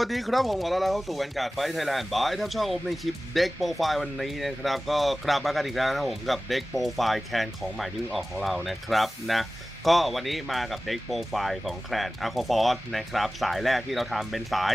สวัสดีครับผมขอต้อนรับเข้าสู่แวนการ์ดไฟไทยแลนด์บายทับช่องอมในคลิปเด็กโปรไฟล์วันนี้นะครับ ก็กลับมากันอีกแล้วนะครับผมกับเด็กโปรไฟล์แคนของใหม่ที่เพิ่งออกของเรานะครับนะก็วันนี้มากับเด็กโปรไฟล์ของแคลนอะคอฟอร์นะครับ สายแรกที่เราทำเป็นสาย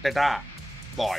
เตต้าบอย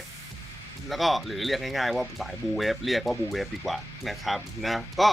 แล้วก็หรือเรียกง่ายๆว่าสายบูเวฟเรียกว่าบูเวฟดีกว่านะครับนะก็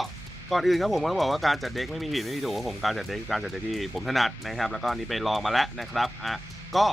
ก่อนอื่นครับผมก็ต้องบอกว่าการจัดเด็กไม่มีผิดไม่มีถูกครับผมการจัดเด็กการจัดเด็กที่ผมถนัดนะครับ แล้วก็นนี้ไปลองมาแล้วนะครับอะก็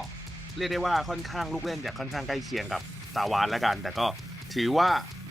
เรียกได้ว่าค่อนข้างลูกเล่นจะค่อนข้างใกล้เคียงกับตาวานแล้วกัน แต่ก็ถือว่า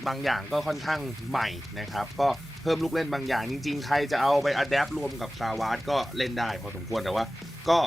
บางอย่างก็ค่อนข้างใหม่นะครับ ก็เพิ่มลูกเล่นบางอย่าง จริง ๆ ใครจะเอาไปอัดแอปรวมกับตาวานก็เล่นได้พอสมควรแต่ว่าก็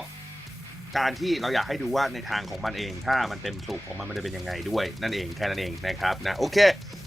การที่เราอยากให้ดูว่าในทางของมันเอง ถ้ามันเต็มสูบของมันมันจะเป็นยังไงด้วยนั่นเองแค่นั้นเองนะครับนะโอเค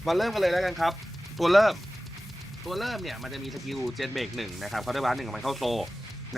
มาเริ่มกันเลยแล้วกันครับ ตัวเริ่ม ตัวเริ่มเนี่ยมันจะมีสกิลเจนเบรกหนึ่งนะครับเขาได้บัฟหนึ่งของมันเข้าโซ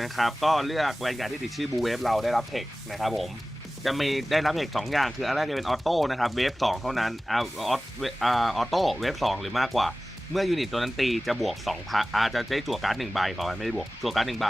นะครับก็เลือกแวนการ์ดที่ติดชื่อบูเวฟเราได้รับเทคนะครับผม จะมีได้รับเทคสองอย่างคืออันแรกจะเป็นออโต้นะครับเวฟสองเท่านั้นอ่าอออ่าออโต้เวฟสองหรือมากกว่า เมื่อยูนิตตัวนั้นตีจะบวก2พันอาจจะได้จั่วการ์ดหนึ่งใบขอไม่ได้บวกจั่วการ์ดหนึ่งใบ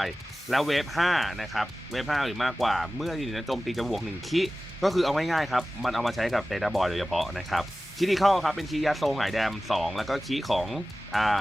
แล้วเวฟ5นะครับเวฟ5หรือมากกว่า เมื่อยูนิตนั้นโจมตีจะบวก1คิก็คือเอาง่ายๆครับ มันเอามาใช้กับเตต้าบอยโดยเฉพาะนะครับคีที่เข้าครับเป็นคียาโซหงายแดม 2 แล้วก็คีของอ่า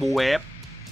บูเวฟ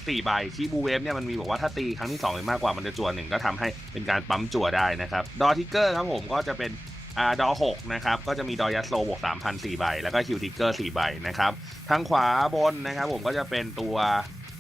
สี่ใบคีบูเวฟเนี่ยมันมีบอกว่าถ้าตีครั้งที่2หรือมากกว่ามันจะจั่วหนึ่งก็ทำให้เป็นการปั๊มจั่วได้นะครับดอทิกเกอร์ครับผมก็จะเป็นอ่าดอหกนะครับก็จะมีดอยัสโลบวก3,000 4ใบแล้วก็คิวทิกเกอร์4ใบนะครับทางขวาบนนะครับผมก็จะเป็นตัว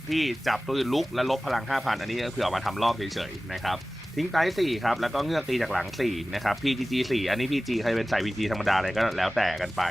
ที่จับตัวอื่นลุกและลบพลัง 5,000 อันนี้ก็คือเอามาทำรอบเฉยๆนะครับทิ้งไตสี่ครับแล้วก็เงือกตีจากหลัง4นะครับ PGG 4 อันนี้ PG ใครเป็นสาย PG ธรรมดาอะไรก็แล้วแต่กันไป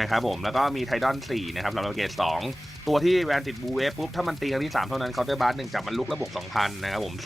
นะครับผมแล้วก็มีไทดอน4นะครับลำเกต2ตัวที่แวนติดบูเวฟปุ๊บถ้ามันตีครั้งที่ 3 เท่านั้นเคาน์เตอร์บาร์หนึ่งจับมันลุกแล้วบ2,000นะครับผม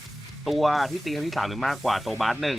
3 ตัวที่ตีครั้งที่ 3 หรือมากกว่าโตบาร์หนึ่ง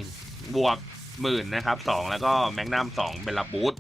บวกหมื่นนะครับ2แล้วก็แมกนัม2เป็นรับบูท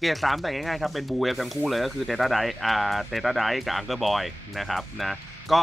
เกรดสามแต่งง่ายๆครับเป็นบูเวฟทั้งคู่เลยก็คือเตต้าไดอ่าเตต้าไดกับอังเกอร์บอยนะครับนะก็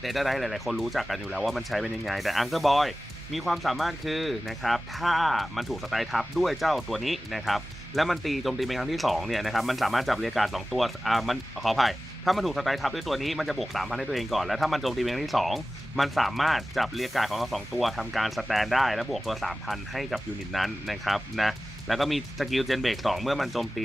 เตต้าไดหลายๆคนรู้จักกันอยู่แล้วว่ามันใช้เป็นยังไง แต่อังเกอร์บอยมีความสามารถคือนะครับถ้ามันถูกสไตล์ทับด้วยเจ้าตัวนี้นะครับ แล้วมันตีโจมตีเป็นครั้งที่2เนี่ยนะครับมันสามารถจับเรียการสองตัวอ่ามันขออภัยถ้ามันถูกสไตล์ทับด้วยตัวนี้มันจะบวก3,000ให้ตัวเองก่อน แล้วถ้ามันโจมตีเป็นครั้งที่2มันสามารถจับเรียการของเราสองตัวทำการสแตนได้ และบวกตัว3,000ให้กับยูนิตนั้นนะครับนะแล้วก็มีสกิลเจนเบรก2เมื่อมันโจมตี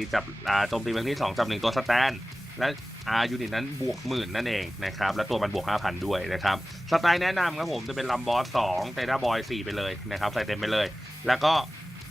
จับอ่าโจมตีเป็นครั้งที่2จับ1ตัวสแตนและอายูนิตนั้นบวกหมื่นนั่นเองนะครับและตัวมันบวก 5,000 ด้วยนะครับสไตล์แนะนำครับผมจะเป็นลัมบอส2เตต้าบอย 4 ไปเลยนะครับ ใส่เต็มไปเลย แล้วก็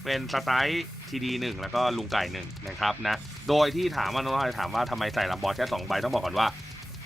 เป็นสไตล์ ทีดีหนึ่งแล้วก็ลุงไก่หนึ่งนะครับนะโดยที่ถามว่าน้องๆถามว่าทำไมใส่ลัมบอสแค่สองใบต้องบอกก่อนว่า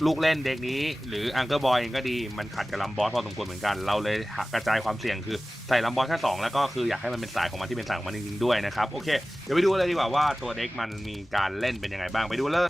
ลูกเล่นเด็กนี้ หรืออังเกอร์บอยเองก็ดีมันขัดกับลัมบอสพอสมควรเหมือนกันเราเลยหักกระจายความเสี่ยงคือใส่ลัมบอสแค่สองแล้วก็คืออยากให้มันเป็นสายของมันที่เป็นสายของมันจริงๆด้วยนะครับโอเคเดี๋ยวไปดูเลยดีกว่าว่าตัวเด็กมันมีการเล่นเป็นยังไงบ้างไปดูเลย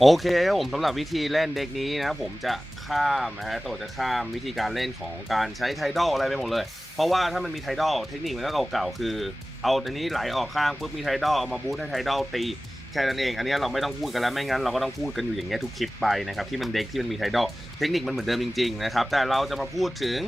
โอเคครับผมสำหรับวิธีเล่นเด็กนี้นะผมจะข้ามนะฮะตัวจะข้ามวิธีการเล่นของการใช้ไทดอลอะไรไปหมดเลย เพราะว่าถ้ามันมีไทดอลเทคนิคมันก็เก่าๆคือ เอาตัวนี้ไหลออกข้างปุ๊บมีไทดอลเอามาบูทให้ไทดอลตีแค่นั้นเอง อันนี้เราไม่ต้องพูดกันแล้วไม่งั้นเราก็ต้องพูดกันอยู่อย่างเงี้ยทุกคลิปไปนะครับที่มันเด็กที่มันมีไทดอลเทคนิคมันเหมือนเดิมจริงๆนะครับแต่เราจะมาพูดถึง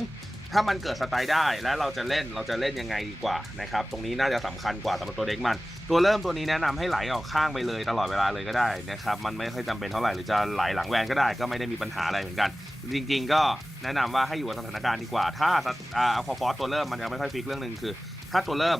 ถ้ามันเกิดสไตล์ได้และเราจะเล่นเราจะเล่นยังไงดีกว่านะครับตรงนี้น่าจะสำคัญกว่าสำหรับตัวเด็กมัน ตัวเริ่มตัวนี้แนะนำให้ไหลออกข้างไปเลยตลอดเวลาเลยก็ได้นะครับมันไม่ค่อยจำเป็นเท่าไหร่หรือจะไหลหลังแวนก็ได้ก็ไม่ได้มีปัญหาอะไรเหมือนกัน จริง ๆ ก็แนะนำว่าให้อยู่กับสถานการณ์ดีกว่า ถ้าอ่าพอฟอสตัวเริ่มมันจะไม่ค่อยฟิกเรื่องหนึ่งคือ ถ้าตัวเริ่ม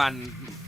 มัน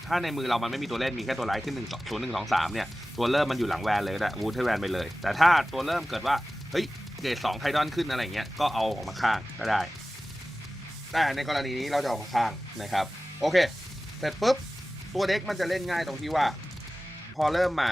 ถ้าในมือเรามันไม่มีตัวเล่นมีแค่ตัวไลท์ขึ้นหนึ่งศูนย์หนึ่งสองสามเนี่ยตัวเริ่มมันอยู่หลังแวนเลยก็ได้วูดให้แวนไปเลย แต่ถ้าตัวเริ่มเกิดว่า เฮ้ยเกรดสองไทดอนขึ้นอะไรเงี้ยก็เอาออกมาข้างก็ได้แต่ในกรณีนี้เราจะออกมาข้างนะครับ โอเค เสร็จปุ๊บ ตัวเด็กมันจะเล่นง่ายตรงที่ว่า พอเริ่มมา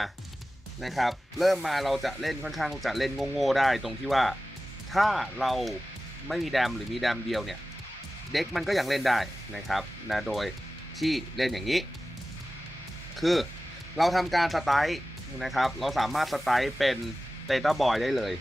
นะครับ เริ่มมาเราจะเล่นค่อนข้างจะเล่นโง่ๆได้ตรงที่ว่า ถ้าเราไม่มีแดมหรือมีแดมเดียวเนี่ย เด็กมันก็ยังเล่นได้นะครับนะโดยที่เล่นอย่างนี้ คือเราทำการสไตล์นะครับ เราสามารถสไตล์เป็นเตต้าบอยได้เลย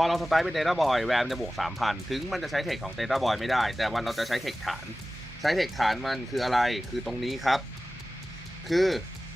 พอเราสไตล์เป็นเตต้าบอยแวมจะบวก 3,000 ถึงมันจะใช้เทคของเตต้าบอยไม่ได้ แต่วันเราจะใช้เทคฐาน ใช้เทคฐานมันคืออะไรคือตรงนี้ครับ คือ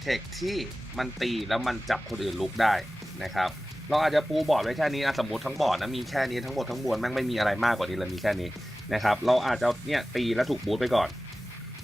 เทคที่มันตีแล้วมันจับคนอื่นลุกได้นะครับเราอาจจะปูบอร์ดไว้แค่นี้อะสมมติทั้งบอร์ดนะมีแค่นี้ทั้งหมดทั้งมวลแม่งไม่มีอะไรมากกว่านี้เลยมีแค่นี้นะครับเราอาจจะเนี่ยตีแล้วถูกบูทไปก่อน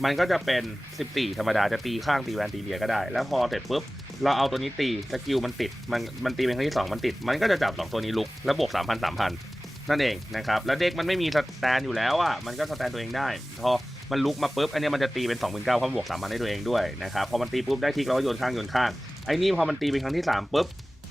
มันก็จะเป็น 14 ธรรมดาจะตีข้างตีแวนตีเลียก็ได้ แล้วพอเสร็จปุ๊บ เราเอาตัวนี้ตีสกิลมันติดมันมันตีเป็นครั้งที่2มันติด มันก็จะจับ 2 ตัวนี้ลุกแล้วบวก 3,000 3,000 นั่นเองนะครับแล้วเด็กมันไม่มีสแตนอยู่แล้วอะมันก็สแตนตัวเองได้พอมันลุกมาปุ๊บอันนี้มันจะตีเป็น29,000เพราะมันบวก3มันให้ตัวเองด้วยนะครับพอมันตีปุ๊บได้ทิกเราก็โยนข้างโยนข้างไอ้นี่พอมันตีเป็นครั้งที่3ปุ๊บ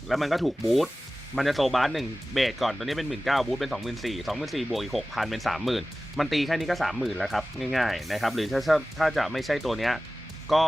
แล้วมันก็ถูกบูทมันจะโซบาร์หนึ่งเบสก่อนตัวนี้เป็นหมื่นเก้าบูทเป็นสองหมื่นสี่สองหมื่นสี่บวกอีกหกพันเป็นสามหมื่นมันตีแค่นี้ก็สามหมื่นแล้วครับง่ายๆนะครับหรือถ้าถ้าจะไม่ใช่ตัวเนี้ยก็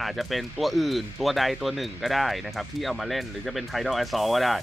อาจจะเป็นตัวอื่นตัวใดตัวหนึ่งก็ได้นะครับ ที่เอามาเล่นหรือจะเป็นไทดอลไอซอก็ได้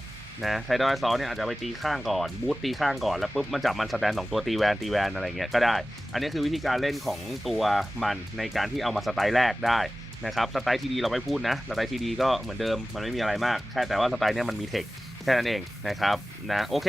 นะไทดอลไอซอเนี่ยอาจจะไปตีข้างก่อนบูทตีข้างก่อนแล้วปุ๊บมันจับมันสแตนสองตัวตีแวนตีแวนอะไรเงี้ยก็ได้ อันนี้คือวิธีการเล่นของตัวมันในการที่เอามาสไตล์แรกได้นะครับสไตล์ทีดีเราไม่พูดนะสไตล์ทีดีก็เหมือนเดิมมันไม่มีอะไรมาก แค่แต่ว่าสไตล์เนี้ยมันมีเทคแค่นั้นเองนะครับนะโอเค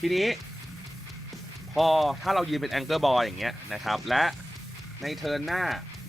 ทีนี้ พอถ้าเรายืนเป็นแองเกิลบอลอย่างเงี้ยนะครับและในเทิร์นหน้า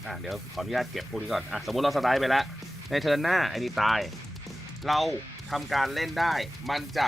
อะเดี๋ยวขออนุญาตเก็บพวกนี้ก่อนอะสมมติเราสไตล์ไปแล้ว ในเทิร์นหน้าไอ้นี่ตาย เราทำการเล่นได้ มันจะ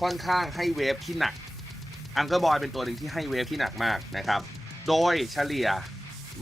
ค่อนข้างให้เวฟที่หนัก อังเกิลบอยเป็นตัวหนึ่งที่ให้เวฟที่หนักมากนะครับ โดยเฉลี่ย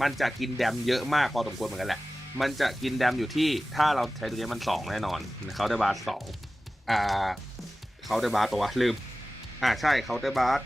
มันจะกินแดมเยอะมากพอสมควรเหมือนกันแหละ มันจะกินแดมอยู่ที่ถ้าเราใช้ตัวนี้มัน 2 แน่นอนเขาได้บาร์สองอ่าเขาได้บาร์ตัววะลืม อ่าใช่เขาได้บาร์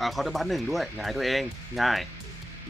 อ่าเขาได้บาร์หนึ่งด้วยง่ายตัวเองง่าย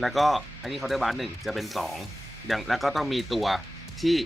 แล้วก็อันนี้เขาได้บาร์หนึ่งจะเป็น2อย่างแล้วก็ต้องมีตัวที่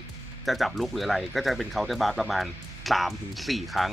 จะจับลุกหรืออะไร ก็จะเป็นเขาน์เตอร์บาร์ประมาณ3-4ครั้ง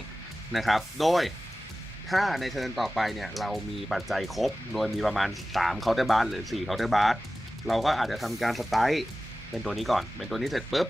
นะครับ โดยถ้าในเทิร์นต่อไปเนี่ยเรามีปัจจัยครบ โดยมีประมาณ3เคาน์เตอร์บาร์หรือ4เคาน์เตอร์บาร์เราก็อาจจะทำการสไตล์เป็นตัวนี้ก่อน เป็นตัวนี้เสร็จปุ๊บ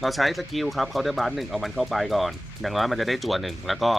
เราใช้สกิลครับเคาน์เตอร์บาร์หนึ่งเอามันเข้าไปก่อน อย่างน้อยมันจะได้จั่วหนึ่งแล้วก็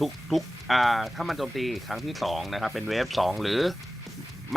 ทุกทุกอ่าถ้ามันโจมตีครั้งที่2นะครับเป็นเวฟ2หรือ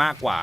มากกว่า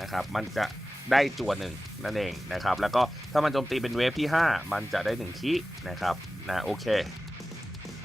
นะครับมันจะได้จั่วหนึ่งนั่นเองนะครับแล้วก็ถ้ามันโจมตีเป็นเวฟที่ 5 มันจะได้1คีนะครับนะโอเค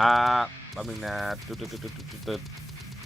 อ่าแป๊บนึงนะตึ๊ดตึ๊ดตึ๊ดตึ๊ดตึ๊ด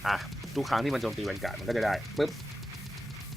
อะทุกครั้งที่มันโจมตีแวนการ์ดมันก็จะได้ปุ๊บ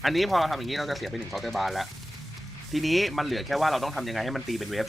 อันนี้พอเราทำอย่างนี้เราจะเสียไปหนึ่งเคาน์เตอร์บาร์แล้วทีนี้มันเหลือแค่ว่าเราต้องทำยังไงให้มันตีเป็นเวฟ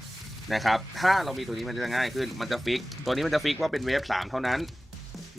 2นะครับถ้าเรามีตัวนี้มันจะง่ายขึ้นมันจะฟิก ตัวนี้มันจะฟิกว่าเป็นเวฟ3เท่านั้น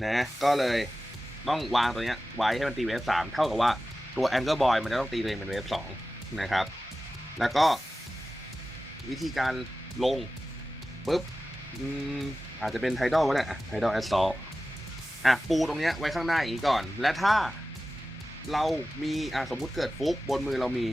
นะก็เลยต้องวางตัวนี้ไว้ให้มันตีเวฟ3เท่ากับว่า ตัว Angle Boy มันจะต้องตีตัวเองเป็นเวฟ2นะครับ แล้วก็วิธีการลงปุ๊บอาจจะเป็นไทดอลก็ได้อะไทดอลแอสซอลอะปูตรงเนี้ยไว้ข้างหน้าอย่างนี้ก่อน และถ้าเรามีอะสมมุติเกิดฟุกบนมือเรามี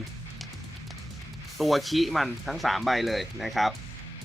ตัวคีมันทั้ง 3 ใบเลยนะครับ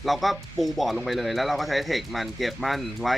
เราก็ปูบอร์ดลงไปเลย แล้วเราก็ใช้เทคมันเก็บมันไว้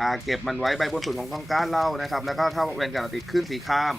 อ่าเก็บมันไว้ใบบนสุดของกองการดเรานะครับ แล้วก็ถ้าแวนการติดขึ้นสีข้าม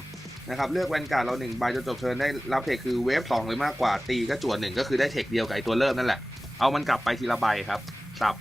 นะครับเลือกแวนการ์ดเราหนึ่งใบจนจบเทิร์นได้รับเทคคือเวฟสองหรือมากกว่าตีก็จวดหนึ่งก็คือได้เทคเดียวกับไอตัวเริ่มนั่นแหละ เอามันกลับไปทีละใบครับ สับ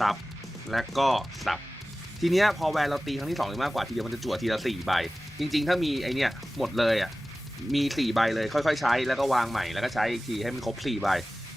สับ และก็สับ ทีเนี้ยพอแวนเราตีครั้งที่สองหรือมากกว่าทีเดียวมันจะจวดทีละสี่ใบ จริง ๆ ถ้ามีไอเนี้ยหมดเลยอะ มี4ใบเลยค่อยๆ ใช้แล้วก็วางใหม่แล้วก็ใช้อีกทีให้มันครบ4ใบ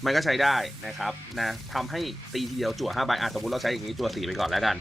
มันก็ใช้ได้นะครับนะทำให้ตีทีเดียวจั่ว5ใบอะสมมติเราใช้อย่างนี้จั่ว4ไปก่อนแล้วกัน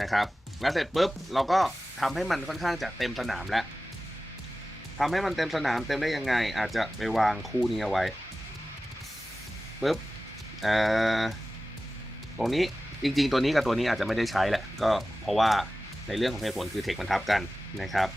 นะครับแล้วเสร็จปุ๊บเราก็ทำให้มันค่อนข้างจะเต็มสนามแล้ว ทำให้มันเต็มสนามเต็มได้ยังไง อาจจะไปวางคู่นี้เอาไว้ปุ๊บเอ่อตรงนี้จริง ๆ ตัวนี้กับตัวนี้อาจจะไม่ได้ใช้แหละ ก็เพราะว่าในเรื่องของเหตุผลคือเทคมันทับกันนะครับ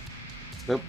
ปุ๊บ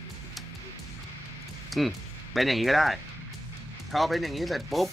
อืมเป็นอย่างนี้ก็ได้ ถ้าเอาเป็นอย่างนี้เสร็จปุ๊บ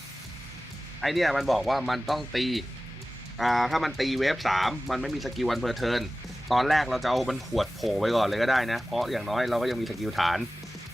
ไอเนี่ยมันบอกว่ามันต้องตีอ่าถ้ามันตีเวฟสามมันไม่มีสกิลวันเพอร์เทิร์นตอนแรกเราจะเอามันขวดโผล่ไปก่อนเลยก็ได้นะ เพราะอย่างน้อยเราก็ยังมีสกิลฐาน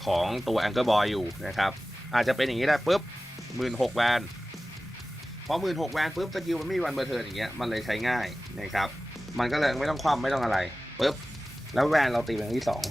ของตัวแองเกิลบอยอยู่นะครับ อาจจะเป็นอย่างนี้ได้ปุ๊บหมื่นหกแวนพอหมื่นหกแวนปุ๊บสกิลมันไม่มีวันเพอร์เทิร์นอย่างเงี้ยมันเลยใช้ง่ายนะครับมันก็เลยไม่ต้องคว่ำไม่ต้องอะไรปุ๊บแล้วแวนเราตีเป็นที่สอง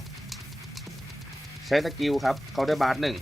ใช้สกิลครับเคาน์เตอร์บาร์หนึ่ง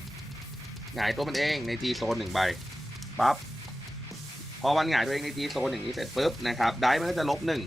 หงายตัวมันเองใน G โซนหนึ่งใบปั๊บพอมันหงายตัวเองใน G โซนอย่างนี้เสร็จปุ๊บนะครับได้มันก็จะลบหนึ่ง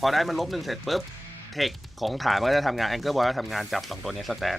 พอได้มันลบหนึ่งเสร็จปุ๊บเทคของฐานมันก็จะทำงานแองเกิลบอลก็ทำงานจับสองตัวนี้สแตน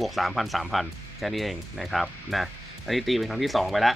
บวกสามพันสามพันแค่นี้เองนะครับนะอันนี้ตีเป็นครั้งที่สองไปแล้ว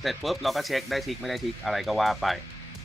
เสร็จปุ๊บเราก็เช็คได้ทิกไม่ได้ทิกอะไรก็ว่าไป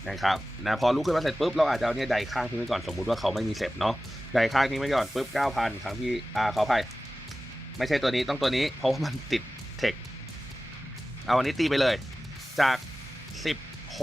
นะครับนะพอลุกขึ้นมาเสร็จปุ๊บเราอาจจะเอาเนี่ยไดข้างทิ้งไว้ก่อนสมมุติว่าเขาไม่มีเสร็จเนาะไดข้างทิ้งไว้ก่อนปุ๊บ9,000 ครั้งที่อ่าเขาไพ่ไม่ใช่ตัวนี้ต้องตัวนี้เพราะว่ามันติดเทคเอาอันนี้ตีไปเลย จาก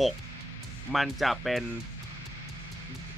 16 มันจะเป็น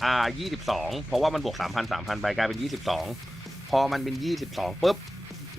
อ่า22 เพราะว่ามันบวก 3,000 3,000 ไปกลายเป็น 22 พอมันเป็น 22ปุ๊บ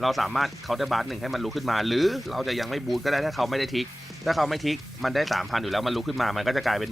เราสามารถเคาน์เตอร์บาร์หนึ่งให้มันลุกขึ้นมา หรือเราจะยังไม่บูทก็ได้ถ้าเขาไม่ได้ทิก ถ้าเขาไม่ทิกมันได้ 3,000 อยู่แล้วมันลุกขึ้นมามันก็จะกลายเป็น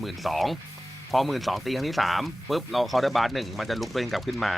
12,000พอหมื่นสองตีครั้งที่สามปุ๊บเราเคาน์เตอร์บาร์หนึ่งมันจะลุกตัวเองกลับขึ้นมา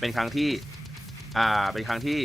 เป็นครั้งที่อ่าเป็นครั้งที่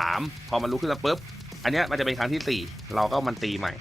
3 พอมันลุกขึ้นมาปุ๊บอันนี้มันจะเป็นครั้งที่ 4 เราก็มันตีใหม่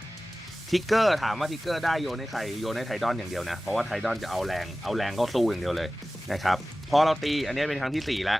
ทิกเกอร์ถามว่าทิกเกอร์ได้โยนให้ใครโยนให้ไทดอนอย่างเดียวนะเพราะว่าไทดอนจะเอาแรงเอาแรงเข้าสู้อย่างเดียวเลยนะครับพอเราตีอันนี้เป็นครั้งที่4แล้ว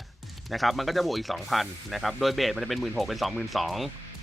นะครับมันก็จะบวกอีก 2,000นะครับโดยเบสมันจะเป็น1 6 0 0เป็น22,000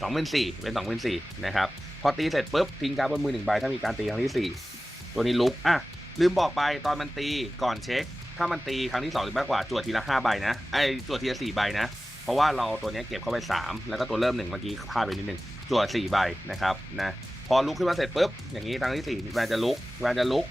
24,000เป็น24,000นะครับพอตีเสร็จปุ๊บทิ้งการ์ดบนมือหนึ่งใบถ้ามีการตีครั้งที่ 4 ตัวนี้ลุกอะลืมบอกไปตอนมันตีก่อนเช็ค ถ้ามันตีครั้งที่ 2 หรือมากกว่าจวดทีละ5ใบนะไอ้จวดทีละ4ใบนะเพราะว่าเราตัวนี้เก็บเข้าไป 3 แล้วก็ตัวเริ่มหนึ่งเมื่อกี้พลาดไปนิดนึงจวด4ใบนะครับนะพอลุกขึ้นมาเสร็จปุ๊บอย่างนี้ครั้งที่4แวนจะลุกแวนจะลุก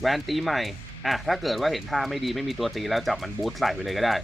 แวนตีใหม่อะถ้าเกิดว่าเห็นท่าไม่ดีไม่มีตัวตีแล้วจับมันบูทใส่ไปเลยก็ได้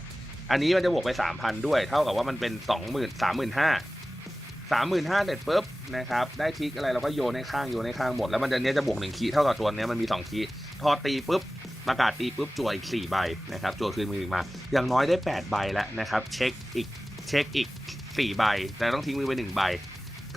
อันนี้มันจะบวกไป 3,000 ด้วย เท่ากับว่ามันเป็น 20,000 35,000 35,000เสร็จปุ๊บนะครับได้ทิกอะไรเราก็โยนให้ข้างโยนให้ข้างหมด แล้วมันจะเนี้ยจะบวก1คีเท่ากับตัวเนี้ยมันมี 2คีพอตีปุ๊บประกาศตีปุ๊บจั่วอีก 4 ใบนะครับจั่วคืนมือมา อย่างน้อยได้ 8 ใบแล้วนะครับเช็คอีกเช็คอีก 4 ใบ แต่ต้องทิ้งมือไป 1 ใบ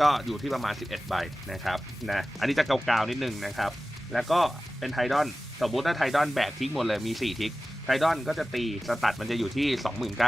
ก็อยู่ที่ประมาณ 11 ใบนะครับนะอันนี้จะเกาๆนิดนึงนะครับแล้วก็เป็นไทดอนสมมติถ้าไทดอนแบกทิกหมดเลยมี 4 ทิก ไทดอนก็จะตีสตัดมันจะอยู่ที่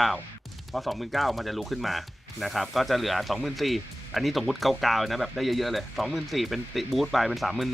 29,000พอ29,000 มันจะลุกขึ้นมานะครับก็จะเหลือ 24,000 อันนี้สมมติเกาๆนะแบบได้เยอะๆเลย 24,000 เป็นติบูทไปเป็น 31,000สามหมื่น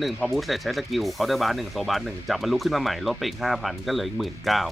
หนึ่งพอบูสเสร็จใช้สกิลเคาน์เตอร์บาร์หนึ่งโซบาร์หนึ่งจับมันลุกขึ้นมาใหม่ลดไปอีกห้าพันก็เหลืออีกหมื่นเก้า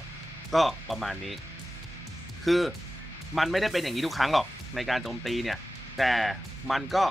ก็ประมาณนี้ คือมันไม่ได้เป็นอย่างนี้ทุกครั้งหรอกในการโจมตีเนี่ย แต่มันก็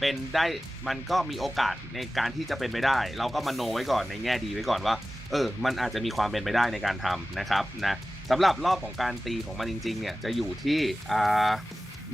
เป็นได้มันก็มีโอกาสในการที่จะเป็นไปได้ เราก็มาโนไว้ก่อนในแง่ดีไว้ก่อนว่า เออ มันอาจจะมีความเป็นไปได้ในการทำนะครับนะสำหรับรอบของการตีของมันจริงๆเนี่ยจะอยู่ที่อ่า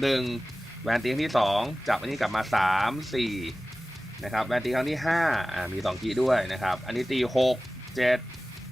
หนึ่งแวนตีครั้งที่สองจับอันนี้กลับมาสามสี่นะครับแวนตีครั้งที่ห้าอ่ามีสองกีด้วยนะครับ อันนี้ตีหกเจ็ด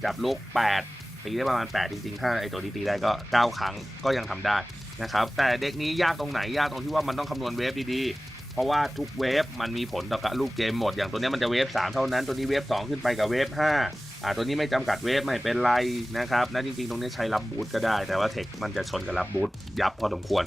จับลูกแปดตีได้ประมาณ 8 จริงๆ ถ้าไอตัวนี้ตีได้ก็ 9 ครั้งก็ยังทำได้นะครับแต่เด็กนี้ยากตรงไหนยากตรงที่ว่ามันต้องคำนวณเวฟดีๆ เพราะว่าทุกเวฟมันมีผลต่อกับลูกเกมหมดอย่างตัวนี้มันจะเวฟ3เท่านั้นตัวนี้เวฟ2ขึ้นไปกับเวฟ5 อ่าตัวนี้ไม่จำกัดเวฟไม่เป็นไรนะครับนะจริงๆ ตรงนี้ใช้รับบูทก็ได้ แต่ว่าเทคมันจะชนกับรับบูทยับพอสมควร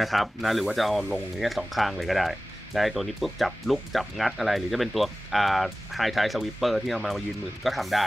นะครับนะหรือว่าจะเอาลงอย่างเงี้ยสองข้างเลยก็ได้ได้ตัวนี้ปุ๊บจับลุกจับงัดอะไร หรือจะเป็นตัวอ่าไฮไทสวิปเปอร์ที่เอามามายืนหมื่นก็ทำได้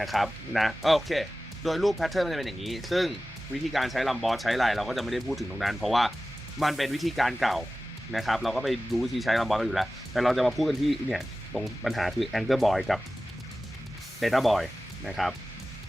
นะครับนะโอเค โดยรูปแพทเทิร์นมันจะเป็นอย่างนี้ ซึ่งวิธีการใช้ลัมบอสใช้อะไรเราก็จะไม่ได้พูดถึงตรงนั้น เพราะว่ามันเป็นวิธีการเก่านะครับเราก็ไปดูวิธีใช้ลัมบอสกันอยู่แล้ว แต่เราจะมาพูดกันที่เนี่ยตรงปัญหาคือแองเกอร์บอยกับ เดต้าบอยนะครับ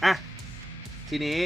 อะทีนี้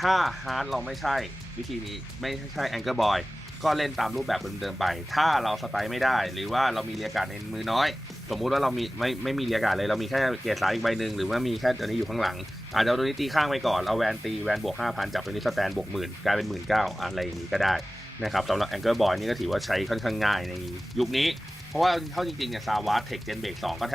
ถ้าฮาร์ดเราไม่ใช่วิธีนี้ไม่ใช่แองเกอร์บอยก็เล่นตามรูปแบบเดิมๆไป ถ้าเราสไตล์ไม่ได้ หรือว่าเรามีเรียกาดในมือน้อย สมมุติว่าเรามีไม่ไม่มีเรียกาดเลย เรามีแค่เกียร์สายอีกใบหนึ่งหรือว่ามีแค่ตัวนี้อยู่ข้างหลัง อาจจะเอาตัวนี้ตีข้างไปก่อน เอาแวนตีแวนบวก5,000จับตัวนี้สแตนบวกหมื่นกลายเป็นหมื่นเก้าอะไรอย่างนี้ก็ได้นะครับสำหรับแองเกิลบอยนี่ก็ถือว่าใช้ค่อนข้างง่ายในยุคนี้ ราะว่าเท่าจริงๆเนี่ยซาวาเทคเจนเบรกสก็แท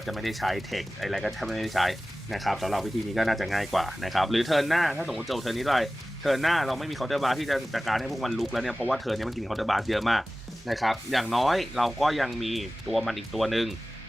บจะไม่ได้ใช้เทคอะไรก็แทบไม่ได้ใช้นะครับสำหรับวิธีนี้ก็น่าจะง่ายกว่านะครับหรือเทิร์นหน้าถ้าสมมติเจอเทิร์นนี้ได้เทิร์นหน้าเราไม่มีเคาน์เตอร์บาร์ที่จะจัดการให้พวกมันลุกแล้วเนี่ยเพราะว่าเทิร์นนี้มันกินเคาน์เตอร์บาร์เยอะมากนะครับอย่างน้อยเราก็ยังมีตัวมันอีกตัวหนึ่ง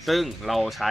ซึ่งเราใช้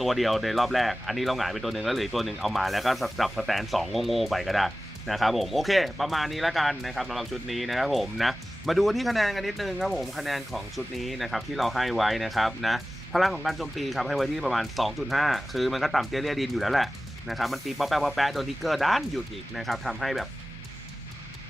ตัวเดียวในรอบแรก อันนี้เราหงายไปตัวหนึ่งแล้วเหลือตัวหนึ่งเอามาแล้วก็จับสแตนสองโง่ๆไปก็ได้ นะครับผมโอเค ประมาณนี้ล้วกันนะครับสำหรับชุดนี้นะครับผมนะมาดูที่คะแนนกันนิดนึงครับผมคะแนนของชุดนี้นะครับที่เราให้ไว้นะครับนะพลังของการโจมตีครับให้ไว้ที่ประมาณ 2.5 คือมันก็ต่ำเตี้ยเรียดินอยู่แล้วแหละนะครับมันตีป๊อปแป๊ะป๊อปแป๊ะโดนทิกเกอร์ด้านหยุดอีกนะครับทำให้แบบ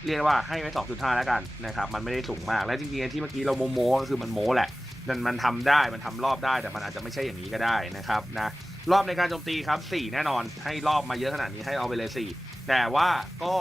เรียกว่าให้ไว้ 2.5 แล้วกันนะครับมันไม่ได้สูงมาก และจริงๆที่เมื่อกี้เราโมโมก็คือมันโมแหละมันมันทำได้มันทำรอบได้แต่มันอาจจะไม่ใช่อย่างนี้ก็ได้นะครับนะรอบในการโจมตีครับ 4 แน่นอนให้รอบมาเยอะขนาดนี้ให้เอาไปเลย 4 แต่ว่าก็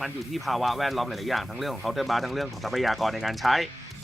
มันอยู่ที่ภาวะแวดล้อมหลาย ๆ อย่าง ทั้งเรื่องของเคาน์เตอร์บาร์ทั้งเรื่องของทรัพยากรในการใช้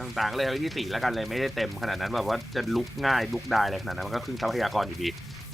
ต่าง ๆ เลยไว้ที่แล้วกันเลยไม่ได้เต็มขนาดนั้นแบบว่าจะลุกง่ายลุกได้อะไรขนาดนั้นมันก็ครึ่งทรัพยากรอยู่ดี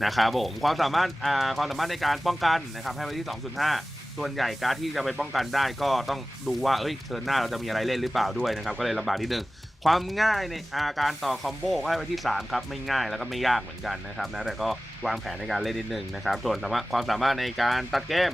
นะครับผมความสามารถอ่าความสามารถในการป้องกันนะครับให้ไว้ที่ 2.5 ส่วนใหญ่การที่จะไปป้องกันได้ก็ต้องดูว่าเอ้ยเทิร์นหน้าเราจะมีอะไรเล่นหรือเปล่าด้วยนะครับก็เลยลำบากนิดนึงความง่ายในอาการต่อคอมโบก็ให้ไว้ที่ 3 ครับไม่ง่ายแล้วก็ไม่ยากเหมือนกันนะครับนะแต่ก็วางแผนในการเล่นนิดนึงนะครับส่วนสามารถความสามารถในการตัดเกม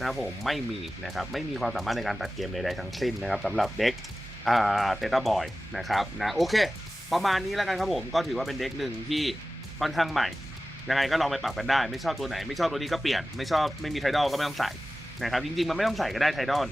นะครับผมไม่มีนะครับไม่มีความสามารถในการตัดเกมใดๆทั้งสิ้นนะครับสำหรับเด็กอ่าเตต้าบอยนะครับนะโอเค ประมาณนี้แล้วกันครับผมก็ถือว่าเป็นเด็กหนึ่งที่ค่อนข้างใหม่ ยังไงก็ลองไปปรับกันได้ ไม่ชอบตัวไหน ไม่ชอบตัวนี้ก็เปลี่ยน ไม่ชอบไม่มีไทดอลก็ไม่ต้องใส่นะครับจริงๆมันไม่ต้องใส่ก็ได้ไทดอล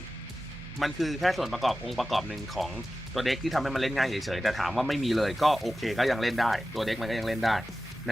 มันคือแค่ส่วนประกอบองค์ประกอบหนึ่งของตัวเด็กที่ทำให้มันเล่นง่ายเฉยๆแต่ถามว่าไม่มีเลยก็โอเคก็ยังเล่นได้ ตัวเด็กมันก็ยังเล่นได้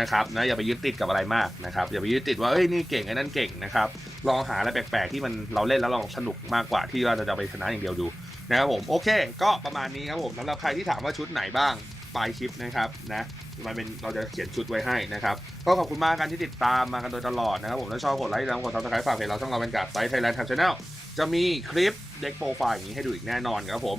นะครับนะอย่าไปยึดติดกับอะไรมากนะครับอย่าไปยึดติดว่าเอ้ยนี่เก่งไอ้นั่นเก่งนะครับลองหาอะไรแปลกๆที่มันเราเล่นแล้วเราสนุกมากกว่าที่ว่าเราจะไปชนะอย่างเดียวดูนะครับผมโอเค ก็ประมาณนี้ครับผมสำหรับใครที่ถามว่าชุดไหนบ้างปลายคลิปนะครับนะมันเป็นเราจะเขียนชุดไว้ให้นะครับก็ขอบคุณมากกันที่ติดตามมากันโดยตลอดนะครับผมถ้าชอบกดไลค์แล้วกดซับสไครต์ฝากเพจเราช่องเราเป็นการไซต์ไทยแลนด์ทำชาแนลจะมีคลิปเด็กโปรไฟล์อย่างนี้ให้ดูอีกแน่นอนครับผม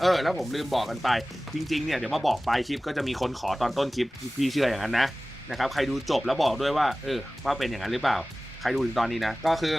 เออแล้วผมลืมบอกกันไปจริงๆเนี่ยเดี๋ยวมาบอกปลายคลิปก็จะมีคนขอตอนต้นคลิปพี่เชื่ออย่างนั้นนะ นะครับใครดูจบแล้วบอกด้วยว่าเออว่าเป็นอย่างนั้นหรือเปล่า ใครดูถึงตอนนี้นะ ก็คือ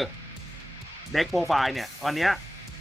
เด็กโปรไฟล์เนี่ยวันนี้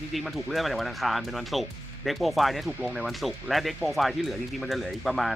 จริงๆมันถูกเลื่อนมาจากวันอังคารเป็นวันศุกร์เด็กโปรไฟล์เนี่ยถูกลงในวันศุกร์และเด็กโปรไฟล์ที่เหลือจริงๆมันจะเหลืออีกประมาณ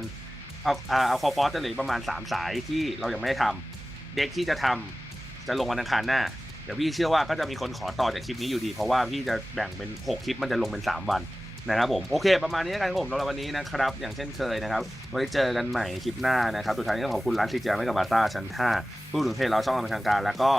เอาเอาเอาคอฟอสจะเหลือประมาณ 3 สายที่เรายังไม่ได้ทำเด็กที่จะทำจะลงวันอังคารหน้าเดี๋ยวพี่เชื่อว่าก็จะมีคนขอต่อจากคลิปนี้อยู่ดี เพราะว่าพี่จะแบ่งเป็น 6 คลิปมันจะลงเป็น 3 วัน นะครับผมโอเค ประมาณนี้แล้วกันครับผมสำหรับวันนี้นะครับ อย่างเช่นเคยนะครับไว้เจอกันใหม่คลิปหน้านะครับสุดท้ายนี้ก็ขอบคุณร้านซีเจไม่กับบาซ่าชั้น 5 ผู้ถึงเพจเราช่องทางการ แล้วก็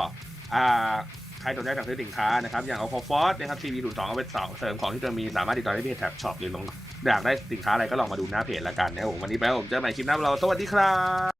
อ่าใครสนใจสั่งซื้อสินค้านะครับอย่างเอาคอฟอสนะครับทีวีศูนย์สองเอาไปต่อเสริมของที่ตัวมีสามารถติดต่อได้ที่เพจแท็บช็อปหรือลงอยากได้สินค้าอะไรก็ลองมาดูหน้าเพจละกันนะครับผมวันนี้ไปผมเจอใหม่คลิปหน้าเราสวัสดีครับ